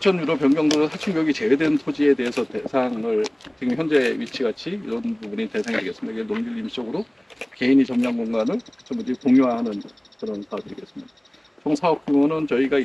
하천 유로 변경도 하천구역이 제외된 토지에 대해서 대상을 지금 현재 위치같이 이런 부분이 대상이 되겠습니다. 농길 임시적으로 개인이 점령 공간을 좀 이제 공유하는 그런 사업이겠습니다. 총 사업 규모는 저희가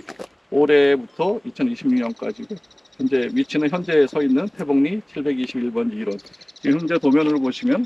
올해부터 2026년까지고 현재 위치는 현재 서 있는 태봉리 721번지 1원 지금 현재 도면을 보시면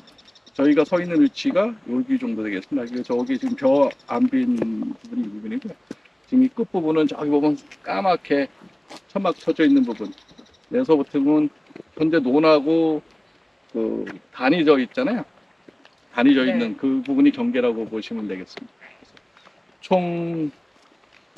저희가 서 있는 위치가 여기 정도 되겠습니다. 저기 지금 벼 안 빈 부분이 이 부분이고요. 지금 이 끝부분은 저기 보면 까맣게 천막 쳐져 있는 부분. 여기서부터는 현재 논하고 그 단이 져 있잖아요. 단이 져 네. 있는 그 부분이 경계라고 보시면 되겠습니다. 총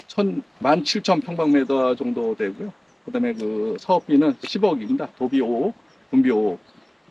천, 17,000평방미터 정도 되고요. 그 다음에 그 사업비는 10억입니다. 도비 5억, 분비 5억.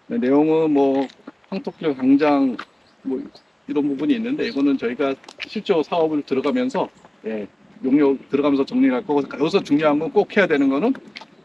네, 내용은 뭐 황토길 광장 뭐 이런 부분이 있는데 이거는 저희가 실제 사업을 들어가면서 예, 용역 들어가면서 정리를 할 거고 여기서 중요한 건 꼭 해야 되는 거는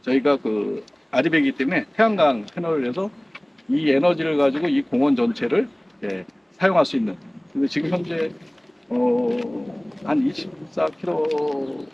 저희가 그 아리백이기 때문에 태양광 패널을 해서 이 에너지를 가지고 이 공원 전체를 예, 사용할 수 있는 근데 지금 현재 어, 한 24km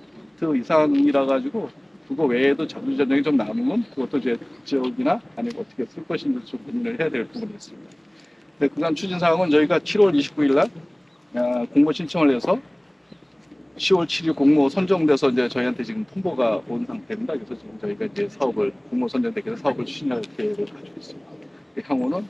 이상이라 가지고 그거 외에도 자주 전력이 좀 남으면 그것도 이제 지역이나 아니면 어떻게 쓸 것인지 좀 고민을 해야 될 부분이 있습니다. 네, 그간 추진 사항은 저희가 7월 29일 날 아, 공모 신청을 해서 10월 7일 공모 선정돼서 이제 저희한테 지금 통보가 온 상태입니다. 그래서 지금 저희가 이제 사업을 공모 선정되기 위해서 사업을 추진할 계획을 가지고 있습니다. 그 향후는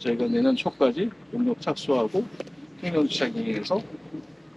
저희가 내년 초까지 용역 착수하고 행정 시작해서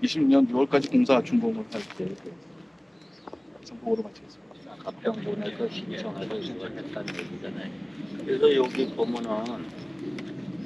20년 6월까지 공사 준공을 할 계획을 보고로 마치겠습니다. 가평군에서 신청해서 이걸 했다는 얘기잖아요. 그래서 여기 보면은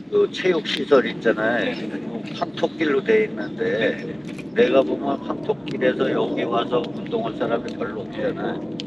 그 체육 시설 있잖아요. 한토길로 돼 있는데 내가 보면 한토길에서 여기 와서 운동할 사람이 별로 없잖아요.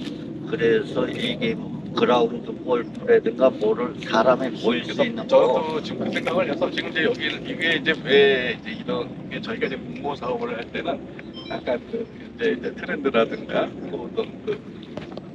그래서 이게 그라운드 골프라든가 뭐를 사람이 모일 수 있는 거 저도 지금 그 생각을 해서 지금 이제 여기는 이게 이제 왜 이제 이런 게 저희가 이제 공모 사업을 할 때는 약간 그 이제, 이제 트렌드라든가 뭐 어떤 그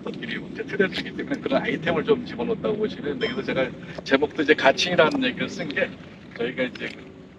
것들이 이제 트렌드이기 때문에 그런 아이템을 좀 집어넣었다고 보시는데 그래서 제가 제목도 이제 가칭이라는 얘기를 쓴 게 저희가 이제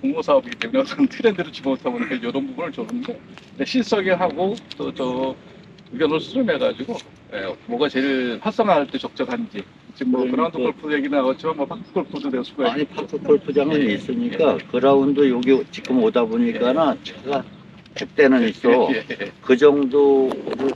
공모 사업이기 때문에 어떤 트렌드를 집어넣다 보니까 이런 부분을 줬는데 실석에 하고 또 저 의견을 수렴해가지고 예, 뭐가 제일 활성화할 때 적절한지 지금 뭐 그러니까. 그라운드 골프 얘기 나왔지만 뭐 파크 골프도 될 수가 아니 파크 골프장은 예, 있으니까 그라운드 여기 지금 오다 보니까는 제가 택대는 있어. 예, 예. 그 정도를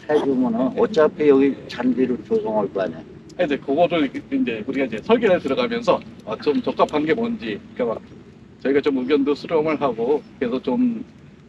해주면은 어차피 여기 잔디를 조성할 거 아니야. 이제 그거를 이제 우리가 이제 설계를 들어가면서 어, 좀 적합한 게 뭔지 그러니까 막 저희가 좀 의견도 수렴을 하고 그래서 좀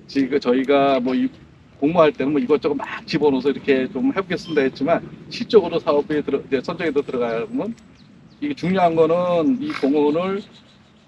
지금 저희가 뭐 이 공모할 때는 뭐 이것저것 막 집어넣어서 이렇게 좀 해보겠습니다 했지만 실적으로 사업에 들어 이제 선정에도 들어가면 이게 중요한 거는 이 공원을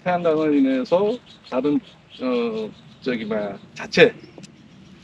태양광을 인해서 다른 어 저기 뭐야 자체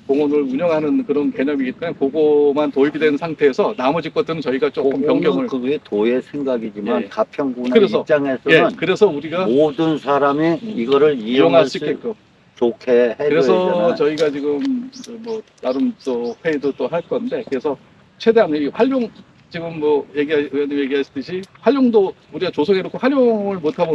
공원을 운영하는 그런 개념이기 때문에 그거만 도입이 된 상태에서 나머지 것들은 저희가 조금 변경을 그게 도의 생각이지만 예. 가평군의 그래서, 입장에서는 예, 그래서 우리가 모든 사람이 이거를 이용할 수수 있게끔. 좋게 해줘야 그래서. 저희가 지금 뭐 나름 또 회의도 또 할 건데 그래서 최대한 이 활용 지금 뭐 얘기 의원님 얘기하셨듯이 활용도 우리가 조성해놓고 활용을 못하면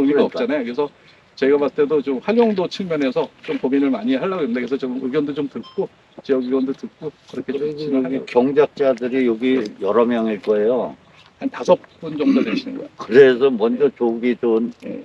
의미가 그러니까. 없잖아요. 그래서 저희가 봤을 때도 좀 활용도 측면에서 좀 고민을 많이 하려고 했는데 그래서 좀 의견도 좀 듣고 지역 의견도 듣고 그렇게 좀 진행하려고 경작자들이 여기 여러 명일 거예요. 한 다섯 분 정도 되시는 거예요. 그래서 먼저 저기 좀 예.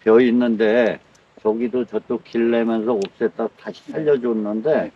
벼 있는데 저기도 저쪽 길 내면서 없앴다 다시 살려줬는데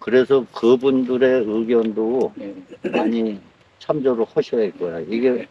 그래서 그분들의 의견도 예. 많이 참조를 하셔야 할 거야. 이게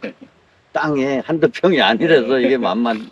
땅에 한두 평이 아니라서 이게 만만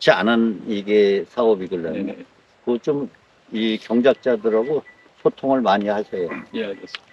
치 않은 이게 사업이길래 네네. 그좀이 경작자들하고 소통을 많이 하셔요. 예, 알겠습니다.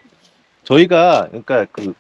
저희가 그러니까 그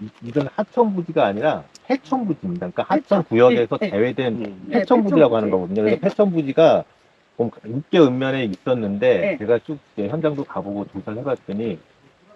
이- 이건 하천 부지가 아니라 해천 부지입니다. 그러니까 하천 구역에서 네, 네. 제외된 네, 해천 부지라고. 하는 거거든요. 그래서 네. 해천 부지가 좀 육계 읍면에 있었는데 네. 제가 쭉 이제 현장도 가보고 조사를 해봤더니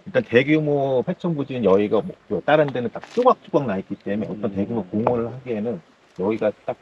일단 대규모 해천 부지는 여기가 뭐 다른 데는 딱 조각조각 나 있기 때문에 어떤 대규모 공원을 하기에는 여기가 딱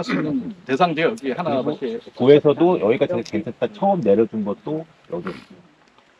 할수 있는 대상 지역이 하나밖에 구에서도 여기가 제일 괜찮다 처음 내려준 것도 여기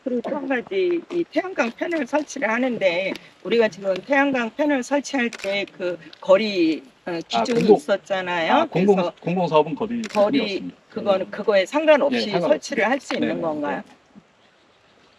그리고 또 한 가지 이 태양광 패널 설치를 하는데 우리가 지금 태양광 패널 설치할 때 그 거리 어, 기준이 공공- 있었잖아요. 아, 공공 그래서 공공 사업은 거리 거리 기준이었습니다. 그거는 그거에 상관없이 예, 상관없이. 설치를 할 수 있는 네, 건가요?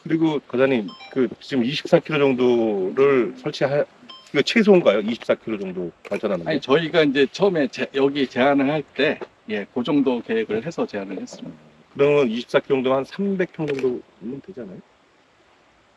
그리고 과장님 그 지금 24km 정도를 설치할 이거 최소인가요? 24km 정도 발전하는 게? 아니 저희가 이제 처음에 제- 여기 제안을 할 때 예, 그 정도 계획을 해서 제안을 했습니다. 그러면 24km 정도면 한 300평 정도면 되잖아요.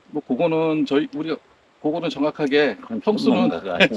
뭐 그거는 저희 우리가 그거는 정확하게 평수는 전문가가 아니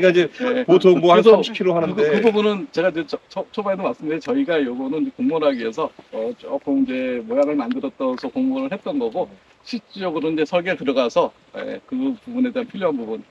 그러니까 이제 예, 보통 뭐 한 그래서 30km 그, 하는데 그 부분은 제가 이제 초, 초, 초반에도 말씀드린 저희가 요거는 공모하기 위해서 어, 조금 이제 모양을 만들었어서 공모를 했던 거고 실질적으로 이제 설계 들어가서 예, 그 부분에 대한 필요한 부분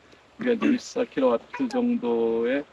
이제 24kW 정도의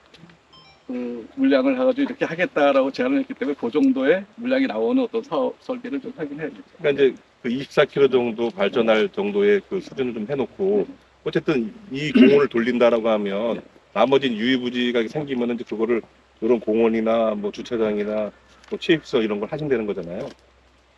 그 물량을 해가지고 이렇게 하겠다라고 제안을 했기 때문에 그 정도의 물량이 나오는 어떤 사업 설계를 좀 하긴 해야겠죠. 그러니까 이제 그 24km 정도 발전할 정도의 그 수준을 좀 해놓고 어쨌든 이 공원을 돌린다라고 하면 나머지 유의부지가 생기면은 이제 그거를 이런 공원이나 뭐 주차장이나 뭐 취입시설 이런 걸 하신다는 거잖아요.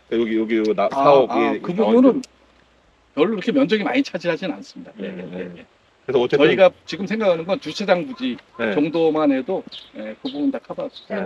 그러니까 여기 여기 요 나, 사업이 아, 그 부분은 별로 그렇게 면적이 많이 차지하진 않습니다. 예, 네, 예, 네. 예. 그래서 어쨌든 저희가 지금 생각하는 건 주차장 부지 네. 정도만 해도 예, 그 부분 다 커버. 네.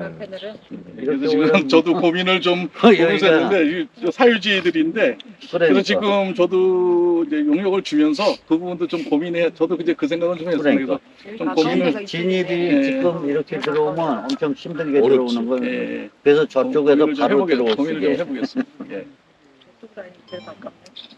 그래서 지금 저도 고민을 좀 여기가 보면서 했는데 이 사유지들인데 그래서 그러니까. 지금 저도 이제 용역을 주면서 그 부분도 좀 고민해. 저도 이제 그 생각을 좀 했어요. 그러니까. 그래서 좀 고민을 진입이 예. 지금 이렇게 들어오면 엄청 힘들게 어렵지. 들어오는 거예요. 예, 그래서 저쪽에서 고민을 좀 바로 해보겠, 들어올 수 고민을 좀 있게. 해보겠습니다. 예.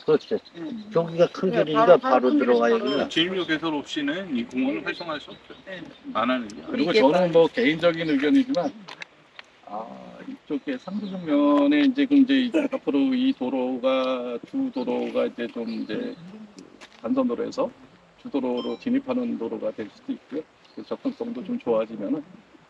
그렇죠. 저기가 큰 네, 길이니까 바로- 바로 바로 큰 들어가야. 돼. 진입로 개설 없이는 이 공원을 활성화할 수 없어요. 안 하는 게. 그리고 이게 저는 뭐 개인적인 의견이지만 아 이쪽에 상부정면에 이제 그 이제 이- 앞으로 이 도로가 주 도로가 이제 좀 이제 단선 도로에서 주도로로 진입하는 도로가 될 수도 있고요. 그 접근성도 좀 좋아지면은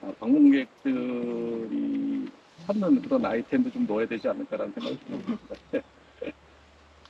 아, 방문객들이 찾는 그런 아이템도 좀 넣어야 되지 않을까라는 생각이 듭니다.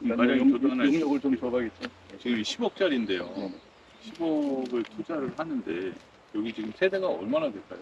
과장님 저도 하나 용역을 좀 줘봐야겠죠. 지금 10억짜리인데요. 네. 10억을 투자를 하는데 여기 지금 세대가 얼마나 될까요?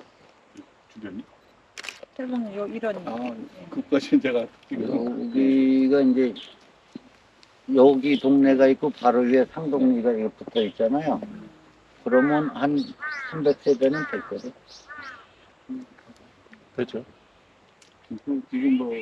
이 주변이? 대부분 요 이런 아, 그것까지 제가 지금 여기가 이제 여기 동네가 있고 바로 위에 상동리가 이렇게 붙어 있잖아요. 그러면 한 300세대는 될 거예요. 그렇죠. 그 지금 뭐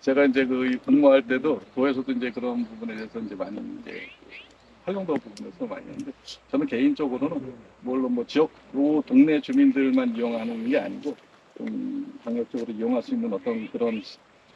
제가 이제 그이 공모할 때도 도에서도 이제 그런 부분에 대해서 이제 많이 이제 활용도 부분에서 많이 하는데 저는 개인적으로는 물론 뭐 지역 요 동네 주민들만 이용하는 게 아니고 좀 광역적으로 이용할 수 있는 어떤 그런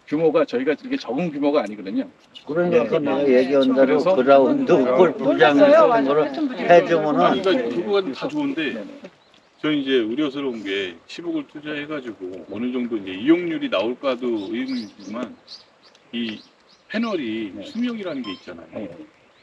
규모가 저희가 이게 적은 규모가 아니거든요. 그러니까 네. 내가 얘기한 대로 그래서- 그라운드 골프장 같은 거를 해주면은 아니 그러니까 그거가 다 좋은데 네네. 저는 이제 우려스러운 게 10억을 투자해가지고 어느 정도 이제 이용률이 나올까도 의문이지만 이 패널이 네. 수명이라는 게 있잖아요. 네.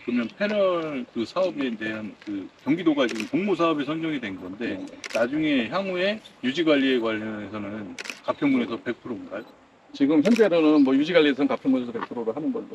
그러면 패널 그 사업에 대한 그 경기도가 지금 공모 사업에 선정이 된 건데 네. 나중에 향후에 유지 관리에 관련해서는 가평군에서 100%인가요? 지금 현재로는 뭐 유지관리에서는 가평군에서 100%로 하는 걸로.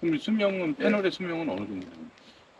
그럼 수명은 네. 패널의 수명은 어느 정도 됩니까?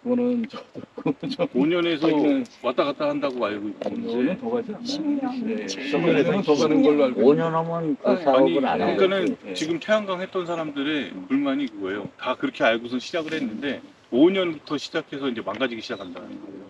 그거는 저도 그거는 좀 5년에서 저희는 왔다 갔다 한다고 알고 있는데 더 가지 않나요? 10년. 네. 10년에서 10년은 더 가는 걸로 알고 5년 있는데. 하면 그 아니, 사업을 안 해요. 그러니까는 네. 지금 태양광 했던 사람들의 불만이 그거예요. 다 그렇게 알고서 시작을 했는데 5년부터 시작해서 이제 망가지기 시작한다는 거예요.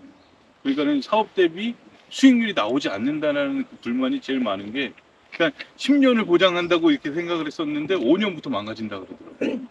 그러니까는 사업 대비 수익률이 나오지 않는다는 그 불만이 제일 많은 게 그러니까 10년을 보장한다고 이렇게 생각을 했었는데 5년부터 망가진다 그러더라고요.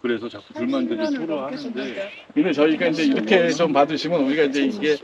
그래서 자꾸 불만들을 토로하는데 근데 저희가 이제 이렇게 좀 받으시면 우리가 이제 이게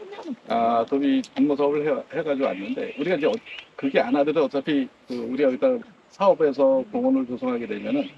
아 도비 공모 사업을 해, 해가지고 왔는데 우리가 이제 어- 그게 안 하더라도 어차피 그 우리가 일단 사업에서 공원을 조성하게 되면은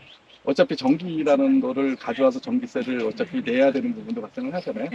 어차피 전기라는 거를 가져와서 전기세를 어차피 내야 되는 부분도 발생을 하잖아요.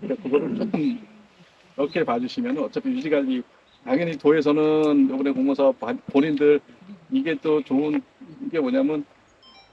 그러니까 그거를 조금 이렇게 봐주시면 어차피 유지관리 당연히 도에서는 이번에 공모사업 반- 본인들 이게 또 좋은 게 뭐냐면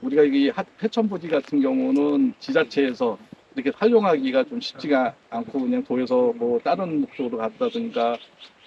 우리가 이 하- 해천부지 같은 경우는 지자체에서 이렇게 활용하기가 좀 쉽지가 않고 그냥 도에서 뭐 다른 목적으로 갔다든가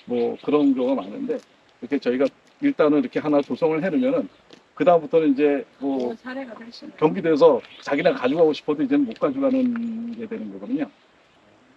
뭐 그런 경우가 많은데 이렇게 저희가 일단은 이렇게 하나 조성을 해놓으면은 그 다음부터는 이제 뭐 훨씬 경기도에서 자기네가 가져가고 싶어도 이제는 못 가져가는 게 되는 거거든요.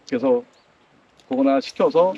그래서 그거나 시켜서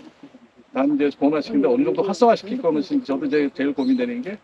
난 이제 그거나 시키는데 어느 정도 활성화 시킬 거면 저도 이제 제일 고민되는 게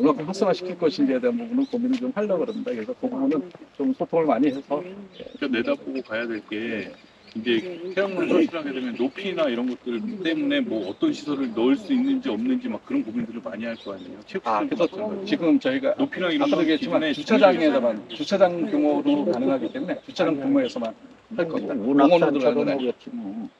얼마큼 활성화 시킬 것인지에 대한 부분은 고민을 좀 하려고 그럽니다. 그래서 그 부분은 좀 소통을 많이 해서 그러니까 내다보고 가야 될게 네, 이제 태양광 설치를 하게 되면 높이나 이런 것들 때문에 뭐 어떤 시설을 넣을 수 있는지 없는지 막 그런 고민들을 많이 할 거 아니에요. 아, 그래서 같은 거. 지금 저희가 높이나 이런 아까도 거 얘기했지만 기존에 주차장에서만 주차장 규모로 가능하기 때문에 주차장 규모에서만 할 겁니다. 공원으로 문학산처럼 가는 오겠지 뭐.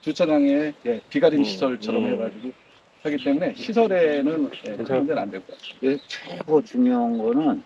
주차장에 예, 비가림 음, 시설처럼 음. 해가지고 하기 때문에 시설에는 예, 그런 데는 안될 거예요. 이게 최고 중요한 거는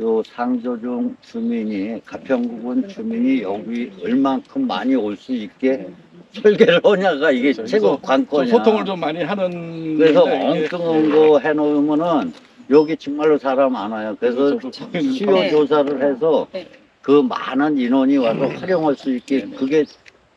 요 상조중 주민이 가평구군 주민이 여기 얼만큼 많이 올 수 있게 설계를 하냐가 이게 그래서 최고 좀 관건이야. 소통을 좀 많이 하는 그래서 건데 이게 엉뚱한 거 해놓으면은 여기 정말로 사람 안 와요. 그래서 수요 네. 조사를 해서 네. 그 많은 인원이 와서 활용할 수 있게. 그게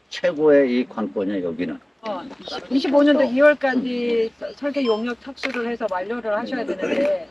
최고의 이 관건이야 여기는. 어, 25년도 2월까지 설계 용역 착수를 해서 완료를 하셔야 되는데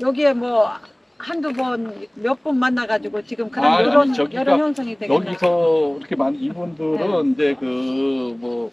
여기에 뭐 한두 번 몇 번 만나가지고 지금 그런 아니, 이런 저기가 이런 형성이 되겠나 여기서 이렇게 많은 이분들은 네. 이제 그 뭐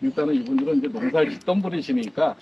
일단은 이분들은 이제 농사를 짓던 분이시니까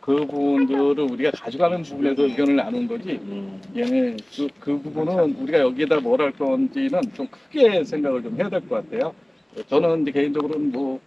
그분들을 우리가 가져가는 부분에서 의견을 나눈 거지 얘네 그, 그 부분은 우리가 여기에다 뭘 할 건지는 좀 크게 생각을 좀 해야 될 것 같아요. 저는 이제 개인적으로는 뭐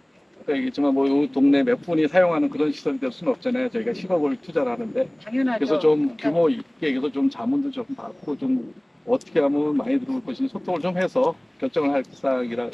아까 얘기했지만 뭐 이 동네 몇 분이 사용하는 그런 시설이 될 수는 없잖아요. 저희가 10억을 투자를 하는데 당연하죠. 그래서 좀 규모 있게 그래서 좀 자문도 좀 받고 좀 어떻게 하면 많이 들어올 것인지 소통을 좀 해서 결정을 할 사항이라서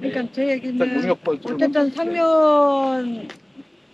그러니까 제 일단 얘기는 어쨌든 상면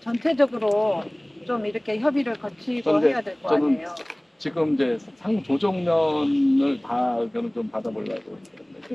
전체적으로 좀 이렇게 협의를 거치고 그런데 해야 될 거 저는 아니에요. 지금 이제 상 조정면을 다 의견을 좀 받아보려고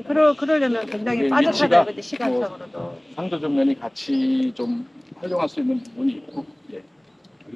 그러, 그러려면 굉장히 이게 빠듯하다 위치가 시간적으로도. 상조정면이 같이 좀 활용할 수 있는 부분이 있고 예.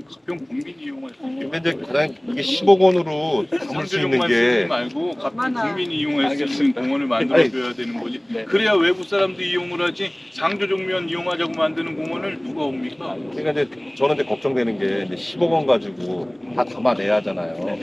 가평 국민이 이용할 수 있게 근데 이제 가장 이게 10억 원으로 담을 수 있는 쓰지 게 말고 가평 얼마나- 국민이 이용할 수 있는. 공원을 만들어줘야 되는 거지. 네. 그래야 외부 사람도 이용을 하지 상조정면 이용하자고 만드는 공원을 누가 옵니까? 그러니까 이제 저는 이제 걱정되는 게 이제 10억 원 가지고 다 담아내야 하잖아요.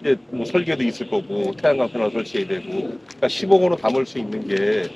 이제 뭐 설계도 있을 거고 태양광 패널 설치해야 되고 그러니까 10억 원으로 담을 수 있는 게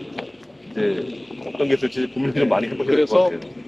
이제 어떤 게 있을지 고민을 좀 많이 해보셔야 될 것 그래서 같아요.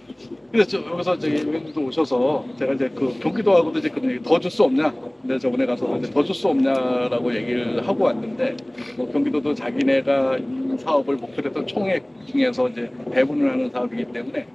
그래서 저- 여기서 저기 의원님도 오셔서 제가 이제 그 경기도하고도 이제 그런 얘기 더 줄 수 없냐? 근데 저번에 가서 이제 더 줄 수 없냐라고 얘기를 하고 왔는데 뭐 경기도도 자기네가 이 사업을 목표로 했던 총액 중에서 이제 배분을 하는 사업이기 때문에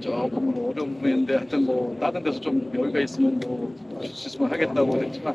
조금 뭐 어려운 부분인데 하여튼 뭐 다른 데서 좀 여유가 있으면 뭐 줄 수 있으면 하겠다고 했지만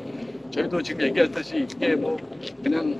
저희도 지금 얘기했듯이 이게 뭐 그냥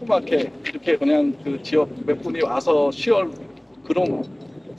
조그맣게 이렇게 그냥 그 지역 몇 분이 와서 시월 그런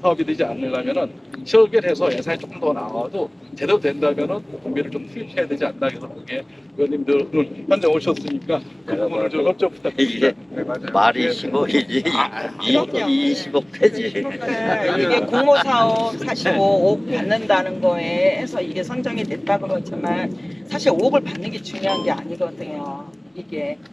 사업이 되지 않으려면은 설계를 해서 예산이 조금 더 나와도 제대로 된다면은 공비를 좀 투입해야 되지 않나 그래서 그게 의원님들 오늘 현장 오셨으니까 그 부분을 좀 협조 이게 부탁드립니다. 말이 10억이지 그럼요. 20억 되지. 그러니까 이게 공모 사업 사실 5억 받는다는 거에 해서 이게 선정이 됐다 그러지만 사실 5억을 받는 게 중요한 게 아니거든요. 이게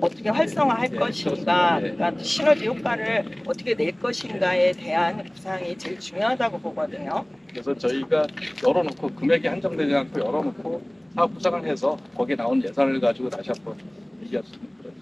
어떻게 활성화할 네, 것인가, 그렇습니다. 그러니까 시너지 효과를 어떻게 낼 것인가에 대한 구상이 제일 중요하다고 보거든요. 그래서 저희가 열어놓고 금액이 한정되지 않고 열어놓고 사업 구상을 해서 거기에 나온 예산을 가지고 다시 한번 얘기할 수 있는 그런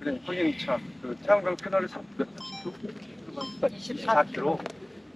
그래, 확인차. 그 태양광 패널이 3, 24kg.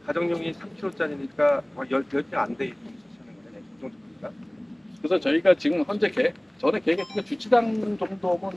가정용이 3kg짜리니까 10개 안 돼 있는 거네. 그 정도입니까? 그래서 저희가 지금 현재 계획, 전에 계획했던 주차장 정도면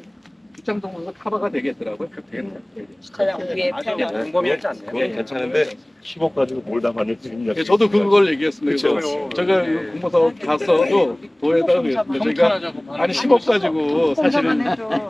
주차장 정도면 커버가 되겠더라고요. 그렇게 되겠네요. 주차장 위에 아주 패널. 광범위하지 않네요. 그건 괜찮은데 10억 가지고 뭘 담았는지 지금 예, 저도 그걸 얘기했습니다. 그쵸. 그래서 제가 그 공모사업 갔어도 도에다가 그랬는데 저희가 평탄화 작업하는 아니 10억 가지고 사실은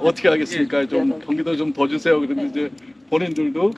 어떻게 하겠습니까? 좀 경기도 좀 더 주세요. 그런데 이제 본인들도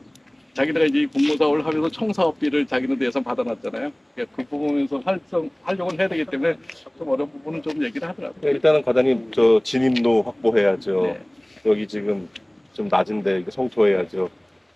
자기네가 이제 이 공모사업을 하면서 총사업비를 자기네도 예산 받아놨잖아요. 그러니까 그 부분에서 활성 활용을 해야 되기 때문에 좀 어려운 부분은 좀 얘기를 하더라고요. 일단은 과장님 저 진입로 확보해야죠. 네. 여기 지금 좀 낮은데 이거 성토해야죠.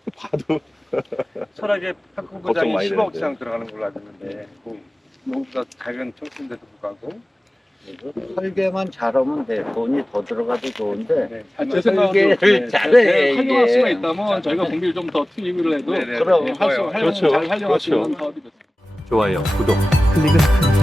봐도 철학의 많이 10억 되는데. 이상 들어가는 걸로 알고 있는데 그 너무보다 작은 청춘인데도 불구하고 설계만 잘하면 돼. 돈이 더 들어가도 좋은데 네. 아, 제 생각은 설계를 잘해, 활용할 이게. 수가 있다면 저희가 공비를 좀 더 투입을 해도 네 네. 그럼 예, 활용, 활용 그렇죠. 잘 활용할 수 그렇죠. 있는 사업이 됐습니다. 좋아요, 구독, 클릭은 큰